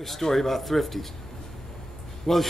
Another story about thrifties. Well,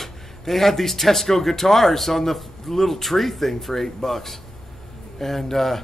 they had these Teisco guitars on the little tree thing for eight bucks, and uh,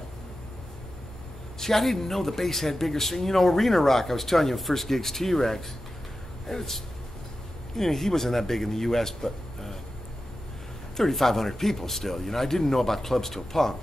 see, I didn't know the bass had bigger string. You know, Arena Rock. I was telling you, first gigs T Rex, and it's you know he wasn't that big in the U.S., but uh, 3,500 people still. You know, I didn't know about clubs till punk.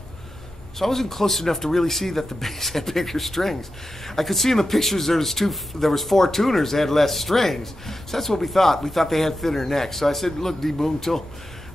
So I wasn't close enough to really see that the bass had bigger strings. I could see in the pictures there was two, there was four tuners that had less strings. So that's what we thought. We thought they had thinner necks. So I said, "Look, D Boon, till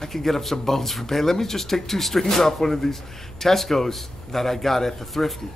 I can get up some bones for pay, let me just take two strings off one of these Teisco's that I got at the Thrifty."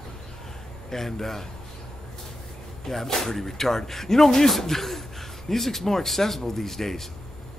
And uh, yeah, I'm pretty retarded. You know, music, music's more accessible these days.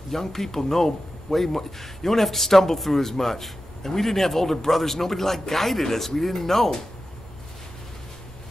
Young people know way more. You don't have to stumble through as much. And we didn't have older brothers. Nobody like guided us. We didn't know.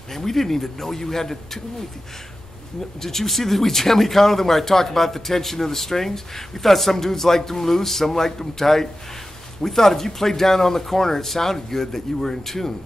Man, we didn't even know you had to tune. Did you see the We Jam Econo them where I talk about the tension of the strings? We thought some dudes liked them loose, some liked them tight. We thought if you played down on the corner, it sounded good that you were in tune.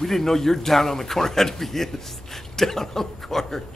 We didn't know your down on the corner had to be down on the corner.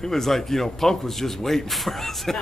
It was like, you know, punk was just waiting for us.